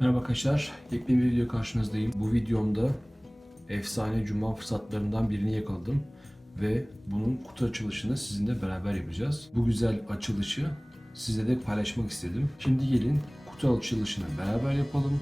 Merhaba arkadaşlar, yepyeni bir video karşınızdayım. Bu videomda efsane cuma fırsatlarından birini yakaladım ve bunun kutu açılışını sizinle beraber yapacağız. Bu güzel açılışı size de paylaşmak istedim. Şimdi gelin kutu açılışını beraber yapalım.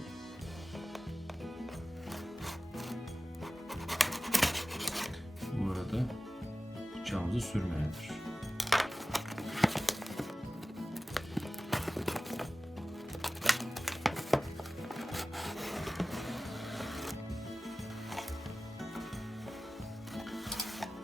Bu arada bıçağımızı sürmelidir.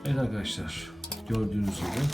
Evet arkadaşlar gördüğünüz gibi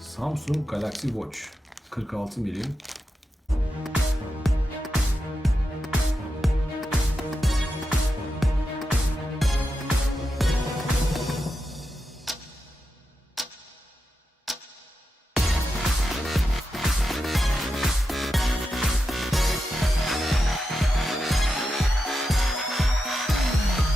Samsung Galaxy Watch 46 milim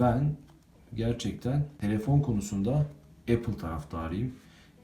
Ben gerçekten telefon konusunda Apple taraftarıyım.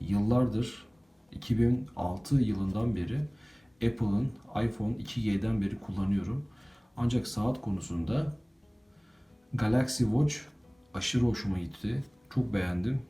Yıllardır 2006 yılından beri Apple'ın iPhone 2G'den beri kullanıyorum. Ancak saat konusunda Galaxy Watch aşırı hoşuma gitti. Çok beğendim.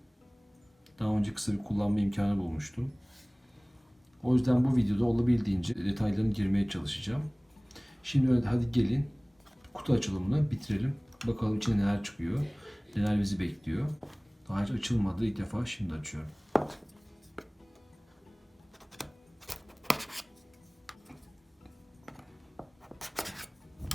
Daha önce kısa bir kullanma imkanı bulmuştum. O yüzden bu videoda olabildiğince detaylarını girmeye çalışacağım. Şimdi hadi gelin kutu açılımını bitirelim. Bakalım içinde neler çıkıyor. Neler bizi bekliyor. Daha hiç açılmadı. ilk defa şimdi açıyorum.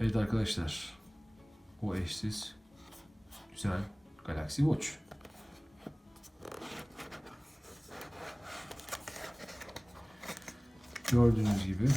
Evet arkadaşlar. O eşsiz güzel Galaxy Watch. Gördüğünüz gibi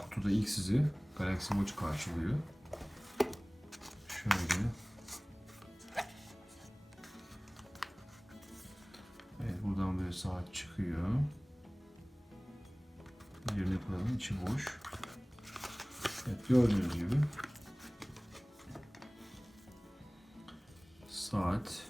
kutuda ilk sizi Galaxy Watch karşılıyor. Şöyle. Evet buradan böyle saat çıkıyor. Yerine koyalım içi boş. Evet gördüğünüz gibi saat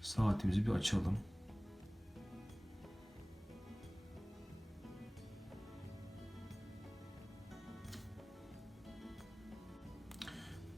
saatimizi bir açalım.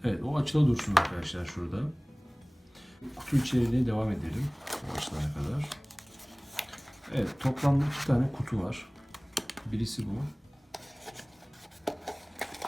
Evet o açılı dursun arkadaşlar şurada. Kutu içeriğine devam edelim. O kadar. Evet toplamda iki tane kutu var. Birisi bu.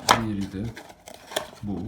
Diğeri de bu.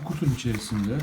Bu kutunun içerisinde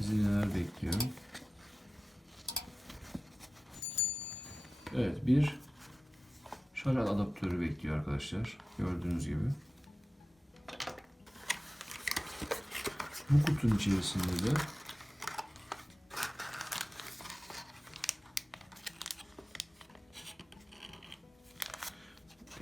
bizi neler bekliyor? Evet bir şarj adaptörü bekliyor arkadaşlar. Gördüğünüz gibi. Bu kutunun içerisinde de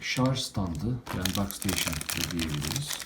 şarj standı yani backstation de diyebiliriz.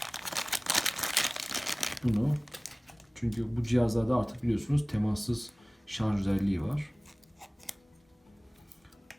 Bunu çünkü bu cihazlarda artık biliyorsunuz temassız şarj özelliği var.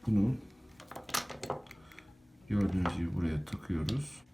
Bunu gördüğünüz gibi buraya takıyoruz.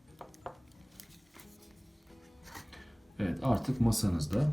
Evet artık masanızda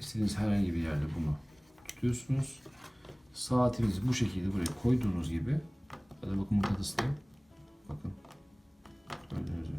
istediğiniz herhangi bir yerde bunu tutuyorsunuz. Saatinizi bu şekilde buraya koyduğunuz gibi ya bakın mıknatıslı bakın gördüğünüz gibi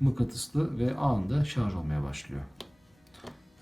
mıknatıslı ve anında şarj olmaya başlıyor.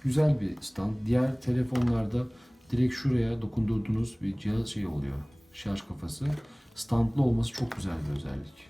Güzel bir stand. Diğer telefonlarda direkt şuraya dokundurduğunuz bir cihaz şey oluyor. Şarj kafası. Standlı olması çok güzel bir özellik.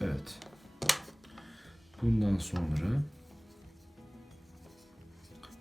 Evet. Bundan sonra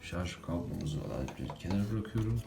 şarj kablomuzu bir kenara bırakıyorum.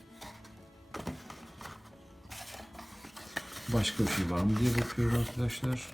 Başka bir şey var mı diye bakıyorum arkadaşlar.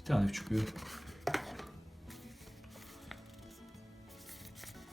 Bir tane çıkıyor.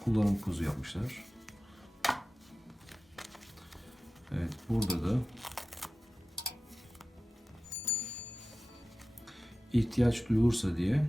Kullanım kozu yapmışlar. Evet burada da ihtiyaç duyulursa diye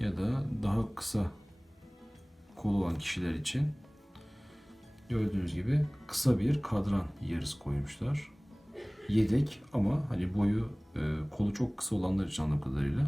ya da daha kısa kol olan kişiler için gördüğünüz gibi kısa bir kadran yarısı koymuşlar. Yedek ama hani boyu e, kolu çok kısa olanlar için anladığım kadarıyla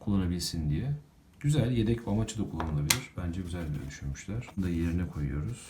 kullanabilsin diye. Güzel yedek amaçlı da kullanılabilir. Bence güzel bir düşünmüşler. Bunu da yerine koyuyoruz.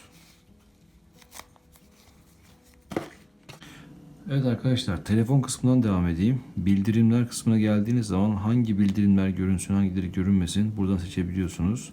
Evet arkadaşlar telefon kısmından devam edeyim. Bildirimler kısmına geldiğiniz zaman hangi bildirimler görünsün hangileri görünmesin buradan seçebiliyorsunuz.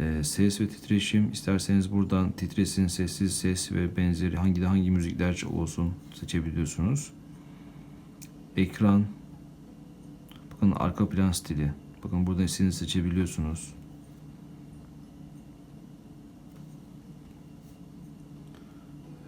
Ee, ses ve titreşim isterseniz buradan titresin, sessiz ses ve benzeri hangi de hangi müzikler olsun seçebiliyorsunuz. Ekran bakın arka plan stili. Bakın burada istediğinizi seçebiliyorsunuz.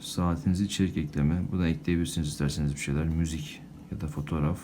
Saatinizi içerik ekleme. Buradan ekleyebilirsiniz isterseniz bir şeyler. Müzik ya da fotoğraf.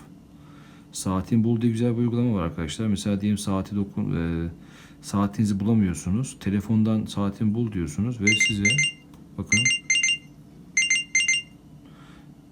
Saatin bul diye güzel bir uygulama var arkadaşlar. Mesela diyelim saati dokun, e, saatinizi bulamıyorsunuz. Telefondan saatin bul diyorsunuz ve size bakın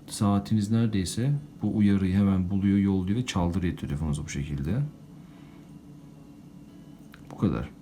saatiniz neredeyse bu uyarıyı hemen buluyor, yolluyor ve çaldırıyor telefonunuza bu şekilde. Bu kadar.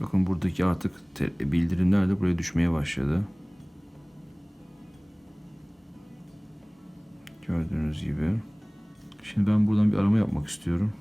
Bakın buradaki artık bildirimler de buraya düşmeye başladı. Gördüğünüz gibi. Şimdi ben buradan bir arama yapmak istiyorum.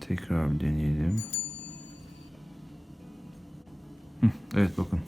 Tekrar deneyelim. Evet bakın.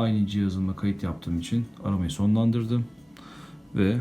Aynı cihazımla kayıt yaptığım için aramayı sonlandırdım. Ve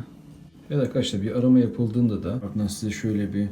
Evet arkadaşlar bir arama yapıldığında da ardından size şöyle bir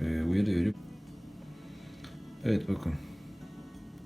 e, uyarı verip Evet bakın.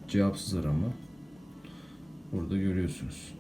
Cevapsız arama. Burada görüyorsunuz.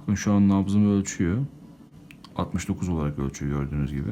Bakın şu an nabzımı ölçüyor. 69 olarak ölçüyor gördüğünüz gibi.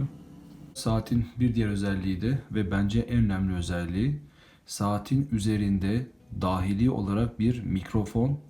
Saatin bir diğer özelliği de ve bence en önemli özelliği saatin üzerinde dahili olarak bir mikrofon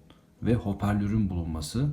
ve hoparlörün bulunması.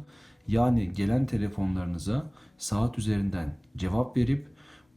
Yani gelen telefonlarınıza saat üzerinden cevap verip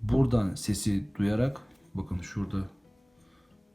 buradan sesi duyarak bakın şurada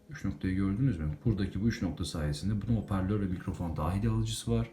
3 noktayı gördünüz mü? Buradaki bu 3 nokta sayesinde bunun hoparlör ve mikrofon dahili alıcısı var.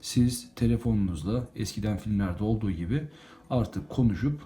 Siz telefonunuzla eskiden filmlerde olduğu gibi artık konuşup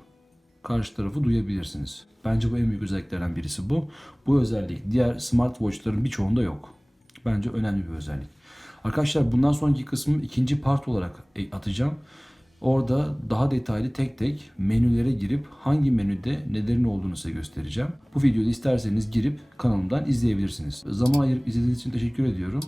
karşı tarafı duyabilirsiniz. Bence bu en büyük özelliklerden birisi bu. Bu özellik diğer smartwatchların birçoğunda yok. Bence önemli bir özellik. Arkadaşlar bundan sonraki kısmı ikinci part olarak e- atacağım. Orada daha detaylı tek tek menülere girip hangi menüde nelerin olduğunu size göstereceğim. Bu videoyu isterseniz girip kanalımdan izleyebilirsiniz. Zaman ayırıp izlediğiniz için teşekkür ediyorum.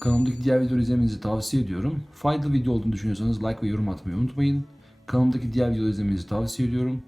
Kanalımdaki diğer videoları izlemenizi tavsiye ediyorum. Faydalı video olduğunu düşünüyorsanız like ve yorum atmayı unutmayın. Kanalımdaki diğer videoları izlemenizi tavsiye ediyorum.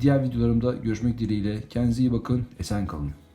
Diğer videolarımda görüşmek dileğiyle. Kendinize iyi bakın. Esen kalın.